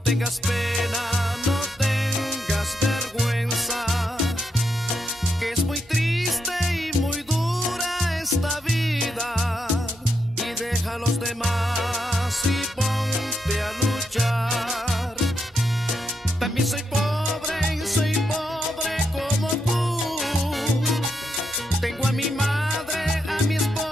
No tengas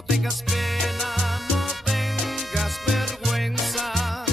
No tengas pena, no tengas vergüenza,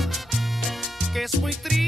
que es muy triste.